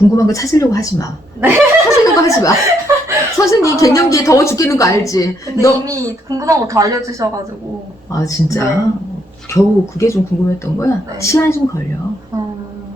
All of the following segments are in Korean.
궁금한 거 찾으려고 하지 마. 찾으려고 하지 마. 서준이 갱년기에 더워 죽겠는 거 알지? 근데 너, 이미 궁금한 거 다 알려주셔가지고. 아, 진짜? 겨우 그게 좀 궁금했던 거야? 네. 시간이 좀 걸려. 음,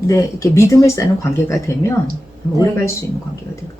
근데 이렇게 믿음을 쌓는 관계가 되면 네. 오래 갈 수 있는 관계가 될 거야.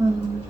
음,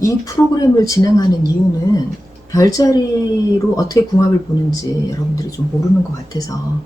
이 프로그램을 진행하는 이유는 별자리로 어떻게 궁합을 보는지 여러분들이 좀 모르는 것 같아서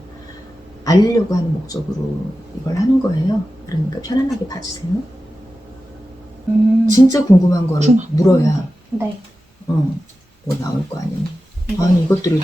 알리려고 하는 목적으로 이걸 하는 거예요. 그러니까 편안하게 봐주세요. 음. 진짜 궁금한 거를 중- 물어야 네. 어, 뭐 나올 거 아니에요. 네. 아니 이것들이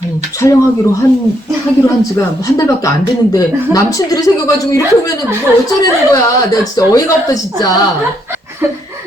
아니 촬영하기로 한 하기로 한 지가 뭐한 달밖에 안 됐는데 남친들이 생겨가지고 이렇게 오면은 뭐 어쩌라는 거야. 내가 진짜 어이가 없다 진짜.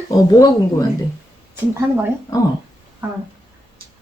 어 뭐가 궁금한데? 지금 하는 거예요? 어, 아,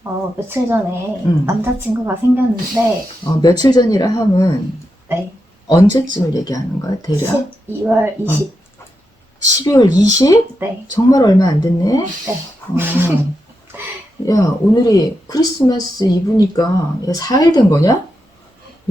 어, 며칠 전에 음. 남자친구가 생겼는데, 어 며칠 전이라 함은 네. 언제쯤을 얘기하는 거야 대략? 12월 20. 12월 20? 네. 정말 얼마 안 됐네. 네. 어. 야 오늘이 크리스마스 이브니까 야 4일 된 거냐?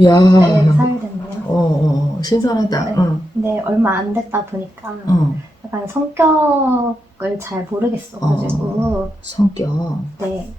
야. 네, 4일 됐네요. 어, 어, 신선하다. 네. 응, 근데 얼마 안 됐다 보니까 어, 약간 성격을 잘 모르겠어가지고, 성격. 네.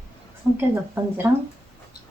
성격이 어떤지랑,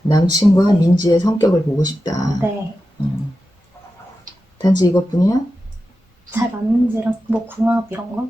남친과 네. 민지의 성격을 보고 싶다. 네. 어. 단지 이것뿐이야? 잘 맞는지랑, 뭐 궁합 이런 거?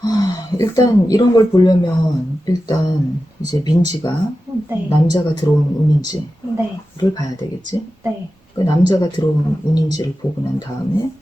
아, 일단 이런 걸 보려면 일단 이제 민지가 네. 남자가 들어온 운인지를 네. 봐야 되겠지? 네. 그 남자가 들어온 운인지를 보고 난 다음에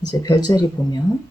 이제 별자리 보면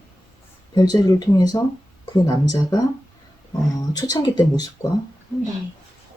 별자리를 통해서 그 남자가 어, 초창기 때 모습과 네.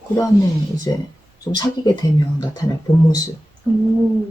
그 다음에 이제 좀 사귀게 되면 나타날 본 모습 오.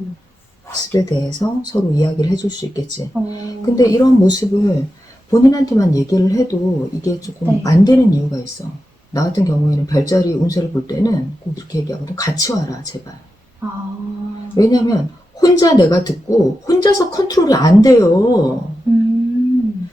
에 대해서 서로 이야기를 해줄 수 있겠지. 어. 근데 이런 모습을 본인한테만 얘기를 해도 이게 조금 네. 안 되는 이유가 있어. 나 같은 경우에는 별자리 운세를 볼 때는 꼭 이렇게 얘기하거든. 같이 와라, 제발. 아. 왜냐면 혼자 내가 듣고 혼자서 컨트롤이 안 돼요. 음.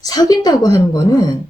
사귄다고 하는 거는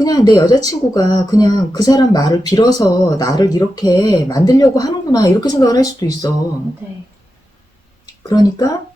그냥 내 여자친구가 그냥 그 사람 말을 빌어서 나를 이렇게 만들려고 하는구나 이렇게 생각을 할 수도 있어. 네. 그러니까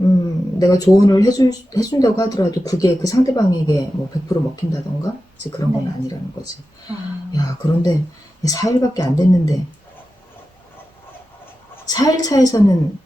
음, 내가 조언을 해줄, 해준다고 하더라도 그게 그 상대방에게 뭐 100% 먹힌다던가 이제 그런 건 네. 아니라는 거지. 아. 야 그런데 4일밖에 안 됐는데 4일 차에서는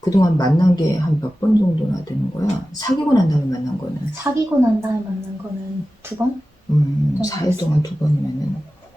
그동안 만난 게 한 몇 번 정도나 되는 거야? 사귀고 난 다음에 만난 거는 사귀고 난 다음에 만난 거는 두 번? 음, 좀 4일 동안 두 번이면은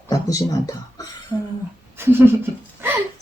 나쁘진 않다. 음.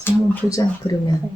한번 보자 그러면 네.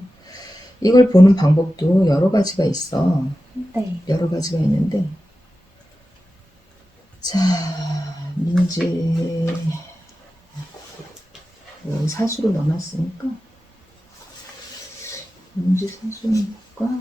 이걸 보는 방법도 여러 가지가 있어. 네. 여러 가지가 있는데 자 민지 여기 사수로 넣어놨으니까 민지 사수는 볼까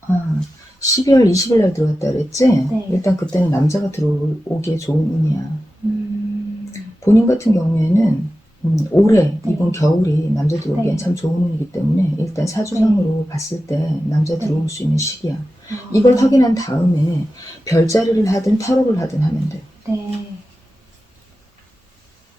아 12월 20일 날 들어왔다 그랬지 네. 일단 그때는 남자가 들어오기에 좋은 운이야 음. 본인 같은 경우에는 음, 올해 네. 이번 겨울이 남자 들어오기엔 네. 참 좋은 운이기 때문에 일단 사주상으로 봤을 때 남자 네. 들어올 수 있는 시기야. 아. 이걸 확인한 다음에 별자리를 하든 타로를 하든 하면 돼. 네.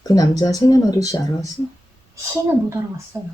그 남자 생년월일 씨 알아왔어? 시는 못 알아봤어요.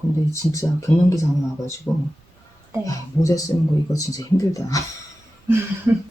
근데 진짜 갱년기장애 와가지고 네. 야, 모자 쓰는 거 이거 진짜 힘들다.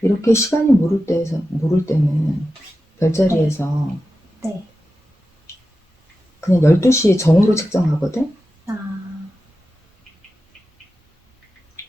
이렇게 시간이 모를 때에서 모를 때는 별자리에서 네. 그냥 12시에 정으로 책정하거든? 아.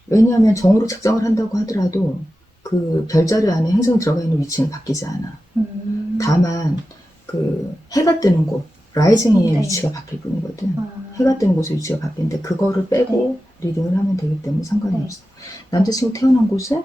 왜냐하면 정으로 책정을 한다고 하더라도 그 별자리 안에 행성이 들어가 있는 위치는 바뀌지 않아. 음. 다만 그 해가 뜨는 곳, 라이징의 네. 위치가 바뀔 뿐이거든. 아. 해가 뜨는 곳의 위치가 바뀌는데 그거를 빼고 리딩을 하면 되기 때문에 상관이 네. 없어. 남자친구 태어난 곳은?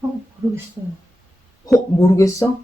어, 모르겠어요. 어, 모르겠어?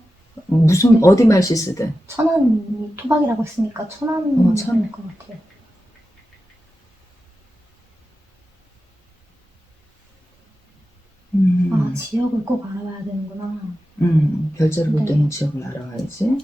무슨 네. 어디 말씨 쓰든. 천안 토박이라고 했으니까 천안 어, 천- 될것 같아요. 음, 아, 지역을 꼭 알아봐야 되는구나. 음, 별자리 볼 네. 때는 지역을 알아와야지.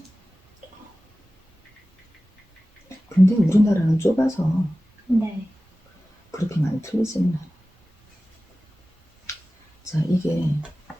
근데 우리나라는 좁아서 네. 그렇게 많이 틀리지는 않아요. 자, 이게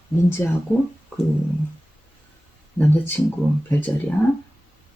민지하고 그 남자친구 별자리야.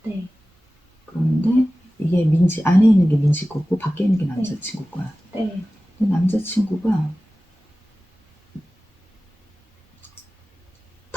네. 그런데 이게 민지 안에 있는 게 민지 거고 밖에 있는 게 남자친구 거야. 네. 근데 남자친구가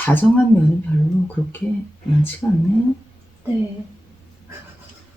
다정한 면은 별로 그렇게 많지가 않네. 네.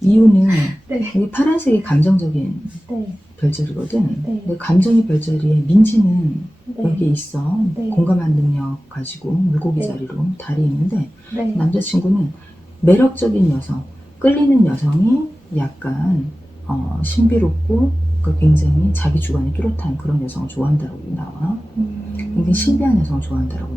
이유는 네. 이게 파란색이 감정적인 네. 별자리거든. 네. 근데 감정의 별자리에 민지는 네. 여기에 있어. 네. 공감한 능력 가지고 물고기 네. 자리로 달이 있는데 네. 남자친구는 매력적인 여성, 끌리는 여성이 약간 어, 신비롭고 그 굉장히 자기 주관이 뚜렷한 그런 여성을 좋아한다고 나와. 음. 굉장히 신비한 여성을 좋아한다고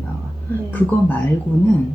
나와. 네. 그거 말고는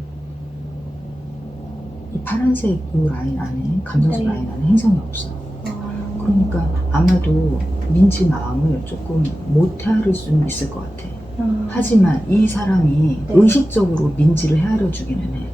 이 파란색 이 라인 안에 감정적 네. 라인 안에 행성이 없어. 아. 그러니까 아마도 민지 마음을 조금 못 헤아릴 수는 있을 것 같아. 아. 하지만 이 사람이 네. 의식적으로 민지를 헤아려 주기는 해.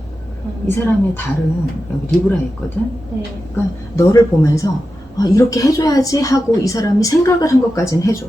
아. 이 사람의 달은 여기 리브라에 있거든. 네. 그러니까 너를 보면서 아, 이렇게 해줘야지 하고 이 사람이 생각을 한 것까지는 해줘.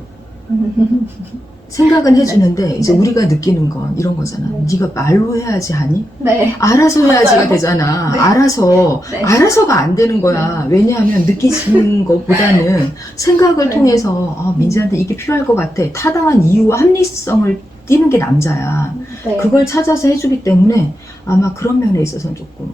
생각은 해주는데 이제 네. 우리가 느끼는 건 이런 거잖아. 네. 네가 말로 해야지 하니? 네. 알아서 해야지가. 되잖아. 네. 알아서 네. 알아서가 안 되는 거야. 왜냐하면 느끼시는 것보다는 생각을 네. 통해서 아, 민지한테 이게 필요할 것 같아. 타당한 이유와 합리성을 띠는 게 남자야. 네. 그걸 찾아서 해주기 때문에 아마 그런 면에 있어서는 조금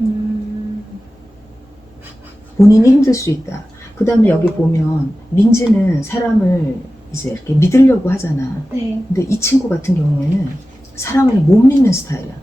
음. 본인이 힘들 수 있다. 그 다음에 여기 보면 민지는 사람을 이제 이렇게 믿으려고 하잖아. 네. 근데 이 친구 같은 경우에는 사람을 못 믿는 스타일이야.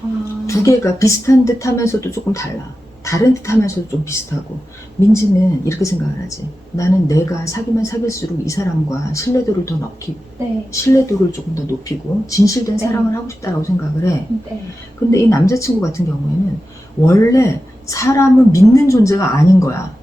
아. 두 개가 비슷한 듯 하면서도 조금 달라. 다른 듯 하면서도 좀 비슷하고. 민지는 이렇게 생각을 하지. 나는 내가 사귀면 사귈수록 이 사람과 신뢰도를 더 높이, 네. 신뢰도를 조금 더 높이고, 진실된 네. 사랑을 하고 싶다라고 생각을 해. 네. 근데 이 남자친구 같은 경우에는 원래 사람은 믿는 존재가 아닌 거야.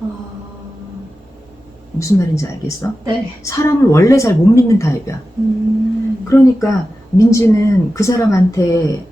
아. 무슨 말인지 알겠어? 네. 사람을 원래 잘 못 믿는 타입이야. 음. 그러니까 민지는 그 사람한테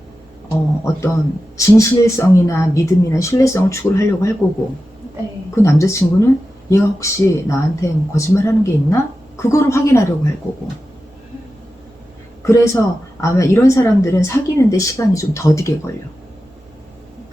어, 어떤 진실성이나 믿음이나 신뢰성을 추구하려고 할 거고 네. 그 남자친구는 얘가 혹시 나한테 뭐 거짓말 하는 게 있나? 그거를 확인하려고 할 거고 그래서 아마 이런 사람들은 사귀는데 시간이 좀 더디게 걸려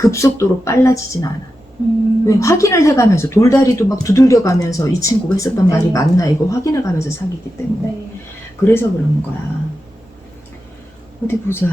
급속도로 빨라지진 않아 음. 왜 확인을 해가면서 돌다리도 막 두들겨 가면서 이 친구가 했었던 네. 말이 맞나 이거 확인해 가면서 사귀기 때문에 네. 그래서 그러는 거야. 어디 보자.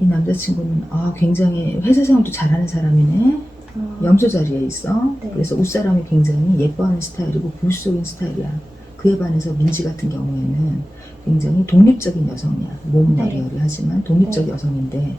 이 남자친구는 아 굉장히 회사 생활도 잘하는 사람이네. 아. 염소 자리에 있어. 네. 그래서 웃사람이 굉장히 예뻐하는 스타일이고 보수적인 스타일이야. 그에 반해서 민지 같은 경우에는 굉장히 독립적인 여성이야. 몸은 네. 여리여리하지만 독립적 네. 여성인데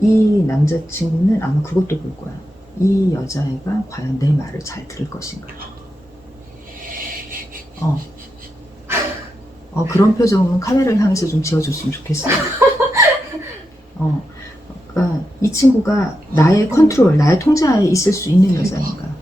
이 남자친구는 아마 그것도 볼 거야. 이 여자애가 과연 내 말을 잘 들을 것인가. 어. 어, 그런 표정은 카메라를 향해서 좀 지어줬으면 좋겠어. 어. 그러니까 이 친구가 나의 컨트롤, 나의 통제하에 있을 수 있는 여자인가.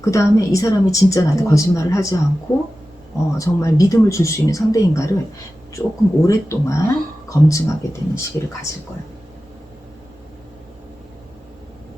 그 다음에 이 사람이 진짜 나한테 네. 거짓말을 하지 않고, 어, 정말 믿음을 줄 수 있는 상대인가를 조금 오랫동안 검증하게 되는 시기를 가질 거야.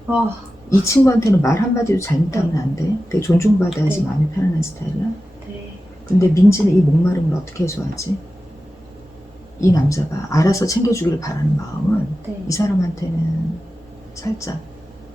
와. 이 친구한테는 말 한마디도 잘못하면 안 돼. 되게 존중받아야지 네. 마음이 편안한 스타일이야. 네. 근데 민지는 이 목마름을 어떻게 해소하지? 이 남자가 알아서 챙겨주기를 바라는 마음은 네. 이 사람한테는 살짝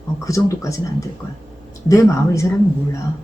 어, 그 정도까지는 안 될 거야. 내 마음을 이 사람이 몰라.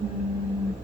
음.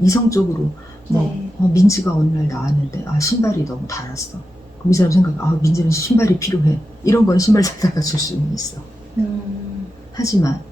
이성적으로 뭐 네. 어, 민지가 어느 날 나왔는데 아 신발이 너무 닳았어. 그럼 이 사람 생각 아 민지는 신발이 필요해. 이런 건 신발 사다가 줄 수는 있어. 음. 하지만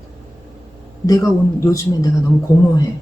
내가 온 요즘에 내가 너무 공허해.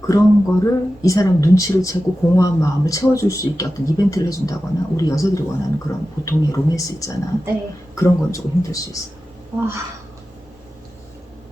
그런 거를 이 사람 눈치를 채고 공허한 마음을 채워줄 수 있게 어떤 이벤트를 해준다거나 우리 여자들이 원하는 그런 보통의 로맨스 있잖아. 네. 그런 건 조금 힘들 수 있어. 와.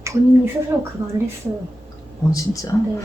본인이 스스로 그 말을 했어요. 어 진짜? 네.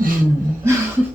음.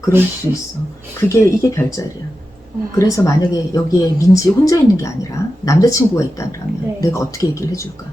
그럴 수 있어. 그게 이게 별자리야. 와. 그래서 만약에 여기에 민지 혼자 있는 게 아니라 남자친구가 있다면 네. 내가 어떻게 얘기를 해줄까?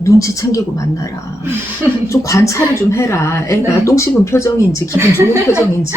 눈치 챙기고 만나라. 좀 관찰을 좀 해라. 애가 네. 똥 씹은 표정인지 기분 좋은 표정인지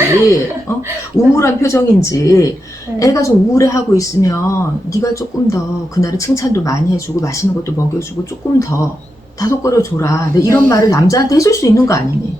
어? 우울한 표정인지 네. 애가 좀 우울해하고 있으면 네가 조금 더 그날은 칭찬도 많이 해주고 맛있는 것도 먹여주고 조금 더 다독거려 줘라. 이런 네. 말을 남자한테 해줄 수 있는 거 아니니?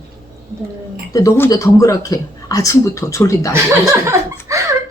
네. 근데 너 혼자 덩그랗게 아침부터 졸린다.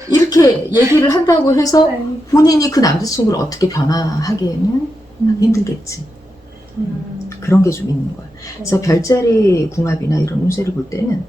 이렇게 얘기를 한다고 해서 네. 본인이 그 남자친구를 어떻게 변화하기에는 힘들겠지. 음. 그런 게 좀 있는 거야. 그래서 네. 별자리 궁합이나 이런 운세를 볼 때는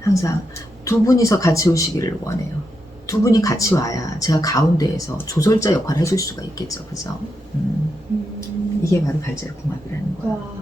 항상 두 분이서 같이 오시기를 원해요. 두 분이 같이 와야 제가 가운데에서 조절자 역할을 해줄 수가 있겠죠. 그죠? 음, 음. 이게 바로 별자리 궁합이라는 거야. 와.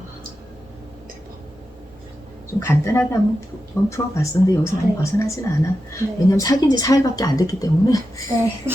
좀 간단하게 한번 좀 풀어봤었는데 여기서 많이 네. 벗어나진 않아. 네. 왜냐면 사귄 지 4일밖에 안 됐기 때문에 네.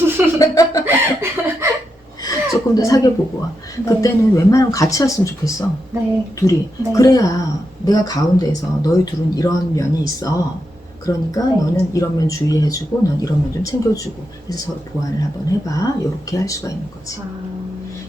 조금 더 네. 사귀어보고 와. 그때는 웬만하면 같이 왔으면 좋겠어. 네. 둘이. 네. 그래야 내가 가운데에서 너희 둘은 이런 면이 있어. 그러니까 네. 너는 이런 면 주의해주고 넌 이런 면 좀 챙겨주고 해서 서로 보완을 한번 해봐. 이렇게 할 수가 있는 거지. 아.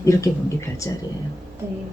이렇게 보는 게 별자리예요. 네.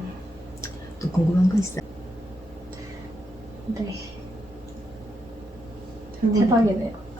또 궁금한 거 있어? 네. 대박이네요.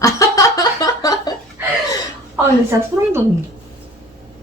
아, 근데 진짜 소름 돋네.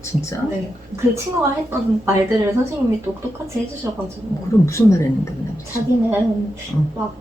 진짜? 네. 그 친구가 했던 말들을 선생님이 또 똑같이 해주셔가지고. 그럼 무슨 말 했는데 그 남자? 자기는 응. 막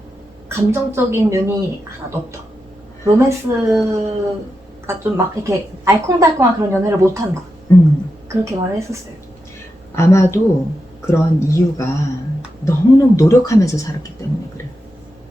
감정적인 면이 하나도 없다. 로맨스가 좀 막 이렇게 알콩달콩한 그런 연애를 못한다. 음. 그렇게 말을 했었어요. 아마도 그런 이유가 너무너무 노력하면서 살았기 때문에 그래.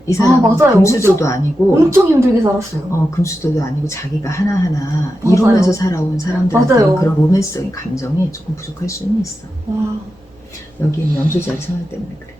이 사람 아, 맞아요. 금수저도 아니고 엄청 힘들게 살았어요. 어, 금수저도 아니고 자기가 하나하나 맞아요. 이루면서 살아온 사람들한테 맞아요. 그런 로맨스적인 감정이 조금 부족할 수는 있어. 와. 여기는 염소자리 성향 때문에 그래.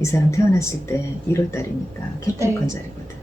이 사람 태어났을 때 1월 달이니까 네. 자리거든.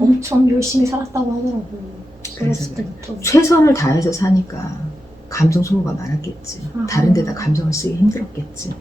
엄청 열심히 살았다고 하더라고요. 그래서 그래. 때부터. 최선을 다해서 사니까 감정 소모가 많았겠지. 아하. 다른 데다 감정을 쓰기 힘들었겠지.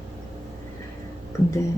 근데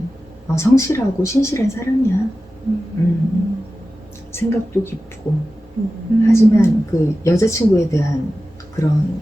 어, 성실하고 신실한 사람이야. 음. 생각도 깊고. 음. 하지만 그 여자친구에 대한 그런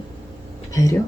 배려,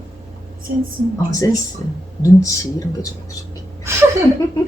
센스. 어, 센스, 눈치 이런 게 조금 부족해.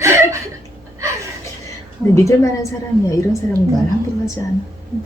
근데 믿을 만한 사람이야. 이런 사람은 말 함부로 하지 않아.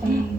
네.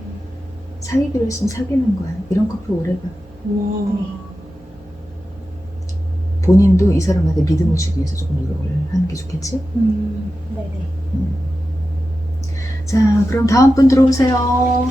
사귀기로 했으면 사귀는 거야. 이런 커플 오래 가. 본인도 이 사람한테 믿음을 주기 위해서 조금 노력을 하는 게 좋겠지? 음. 네네. 자, 그럼 다음 분 들어오세요.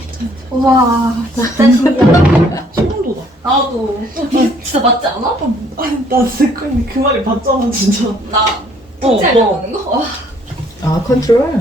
우와, 진짜 신기하다. 소름 돋아. 나도. 진짜 맞지 않아? 나 듣고 있는데 그 말이 맞잖아, 진짜. 나 어, 통제하려고 어. 하는 거? 와. 아, 컨트롤? 음.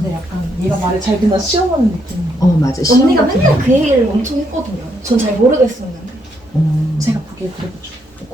근데 약간 얘가 말을 잘 듣나 시험하는 느낌. 어, 맞아. 시험 언니가 같은 맨날 거. 그 얘기를 엄청 했거든요. 전 잘 모르겠었는데. 어, 제가 보기에 그래가지고.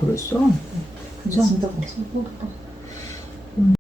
그랬어? 근데 진짜 그랬어. 모르겠다.